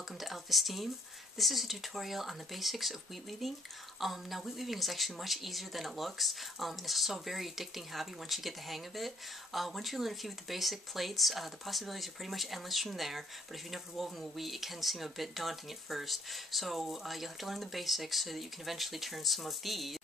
welcome to Elf-Esteem. This is a tutorial on the basics of wheat weaving. Um, now wheat weaving is actually much easier than it looks um, and it's also a very addicting hobby once you get the hang of it. Uh, once you learn a few of the basic plaits, uh, the possibilities are pretty much endless from there, but if you've never woven with wheat it can seem a bit daunting at first. So uh, you'll have to learn the basics so that you can eventually turn some of these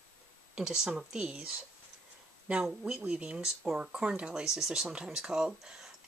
into some of these. Now wheat weavings, or corn dollies as they're sometimes called,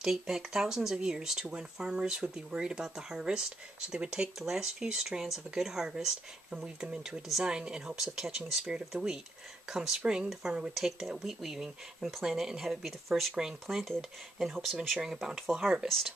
date back thousands of years to when farmers would be worried about the harvest, so they would take the last few strands of a good harvest and weave them into a design in hopes of catching the spirit of the wheat. Come spring, the farmer would take that wheat weaving and plant it and have it be the first grain planted in hopes of ensuring a bountiful harvest.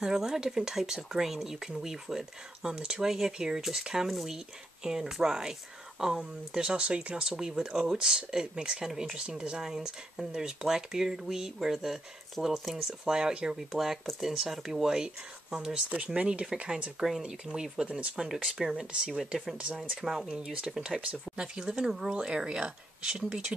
Now there are a lot of different types of grain that you can weave with. Um, the two I have here are just common wheat and rye. Um, there's also, you can also weave with oats. It makes kind of interesting designs. And there's black bearded wheat, where the, the little things that fly out here will be black, but the inside will be white. Um, there's, there's many different kinds of grain that you can weave with, and it's fun to experiment to see what different designs come out when you use different types of Now, if you live in a rural area, it shouldn't be too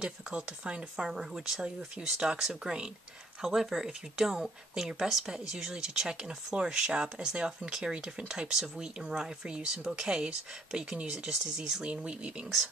difficult to find a farmer who would sell you a few stalks of grain. However, if you don't, then your best bet is usually to check in a florist shop as they often carry different types of wheat and rye for use in bouquets, but you can use it just as easily in wheat weavings.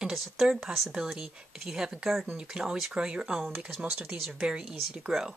And as a third possibility, if you have a garden, you can always grow your own because most of these are very easy to grow.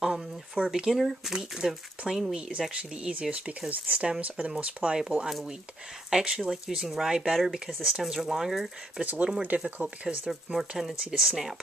Um, for a beginner, wheat, the plain wheat is actually the easiest because the stems are the most pliable on wheat. I actually like using rye better because the stems are longer, but it's a little more difficult because they're more tendency to snap.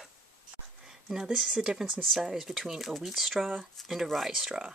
And now this is the difference in size between a wheat straw and a rye straw.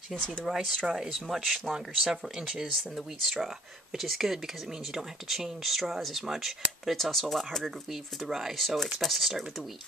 As you can see, the rye straw is much longer, several inches, than the wheat straw, which is good because it means you don't have to change straws as much, but it's also a lot harder to weave with the rye, so it's best to start with the wheat.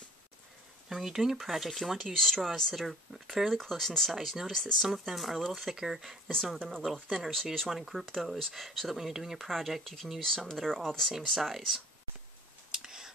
Now when you're doing a project, you want to use straws that are fairly close in size. Notice that some of them are a little thicker and some of them are a little thinner, so you just want to group those so that when you're doing your project, you can use some that are all the same size.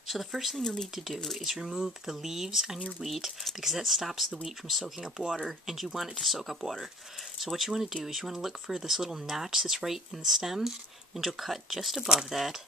So the first thing you'll need to do is remove the leaves on your wheat because that stops the wheat from soaking up water and you want it to soak up water. So what you want to do is you want to look for this little notch that's right in the stem and you'll cut just above that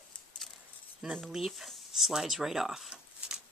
and then the leaf slides right off.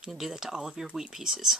You'll do that to all of your wheat pieces.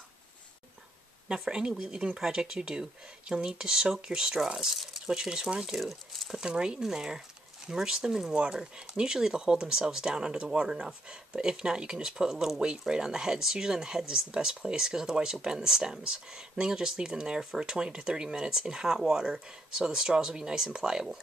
Now for any wheat weaving project you do, you'll need to soak your straws. So what you just want to do, put them right in there immerse them in water. And usually they'll hold themselves down under the water enough, but if not, you can just put a little weight right on the heads. Usually on the heads is the best place because otherwise you'll bend the stems. And then you'll just leave them there for 20 to 30 minutes in hot water so the straws will be nice and pliable.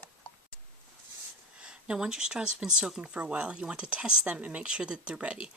Now once your straws have been soaking for a while, you want to test them and make sure that they're ready.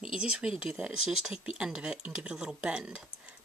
The easiest way to do that is to just take the end of it and give it a little bend.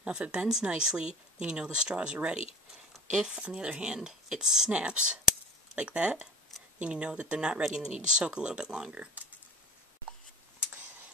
Now if it bends nicely, then you know the straws are ready. If, on the other hand, it snaps, like that, then you know that they're not ready and they need to soak a little bit longer.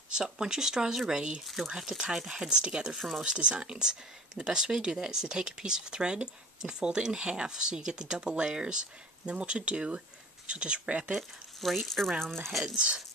So once your straws are ready, you'll have to tie the heads together for most designs. And the best way to do that is to take a piece of thread and fold it in half so you get the double layers. And then what you'll do is you'll just wrap it right around the heads.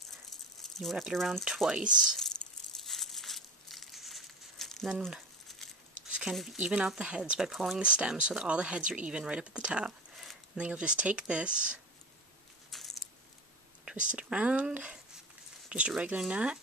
You wrap it around twice. And then just kind of even out the heads by pulling the stems so that all the heads are even right up at the top. And then you'll just take this twist it around, just a regular knot,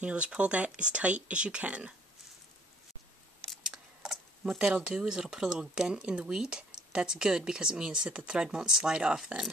and you'll just pull that as tight as you can. what that'll do is it'll put a little dent in the wheat. That's good because it means that the thread won't slide off then.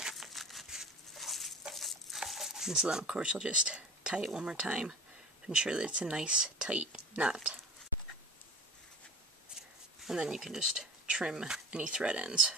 And so then of course you'll just tie it one more time to ensure that it's a nice tight knot. And then you can just trim any thread ends.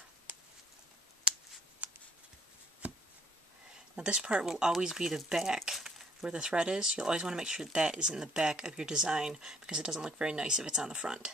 Now this part will always be the back where the thread is. You'll always want to make sure that is in the back of your design because it doesn't look very nice if it's on the front.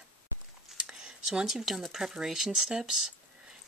So once you've done the preparation steps,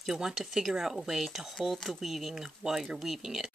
you'll want to figure out a way to hold the weaving while you're weaving it.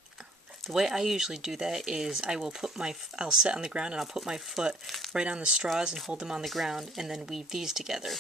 The way I usually do that is I will put my, I'll sit on the ground and I'll put my foot right on the straws and hold them on the ground and then weave these together.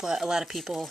But a lot of people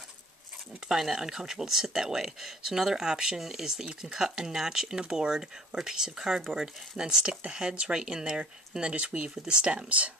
find that uncomfortable to sit that way. So another option is that you can cut a notch in a board or a piece of cardboard and then stick the heads right in there and then just weave with the stems.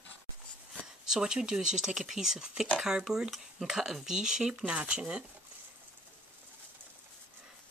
So what you would do is just take a piece of thick cardboard and cut a V-shaped notch in it.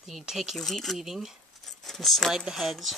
Then you take your wheat weaving and slide the heads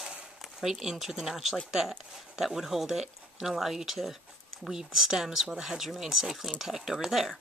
right in through the notch like that. That would hold it and allow you to weave the stems while the heads remain safely intact over there.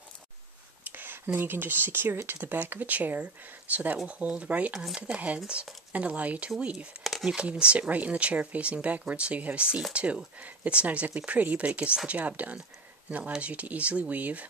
And then you can just secure it to the back of a chair so that will hold right onto the heads and allow you to weave. And you can even sit right in the chair facing backwards so you have a seat too. It's not exactly pretty, but it gets the job done and allows you to easily weave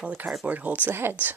while the cardboard holds the heads.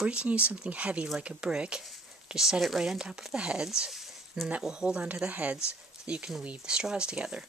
Or you can use something heavy like a brick, just set it right on top of the heads, and then that will hold onto the heads so you can weave the straws together.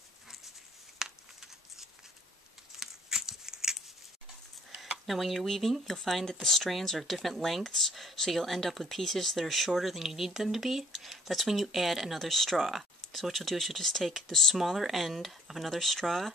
Now when you're weaving, you'll find that the strands are different lengths, so you'll end up with pieces that are shorter than you need them to be. That's when you add another straw. So what you'll do is you'll just take the smaller end of another straw,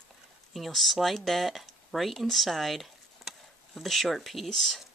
and you'll slide that right inside of the short piece,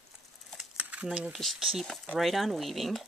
and then you'll just keep right on weaving.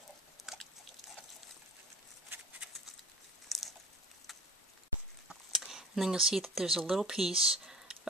And then you'll see that there's a little piece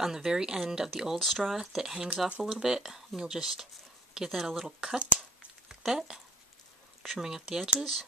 on the very end of the old straw that hangs off a little bit and you'll just give that a little cut like that trimming up the edges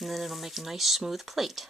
and then it'll make a nice smooth plait.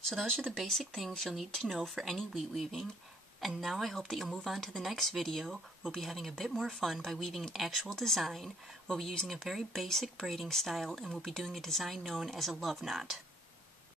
So those are the basic things you'll need to know for any wheat weaving and now I hope that you'll move on to the next video. We'll be having a bit more fun by weaving an actual design. We'll be using a very basic braiding style and we'll be doing a design known as a love knot.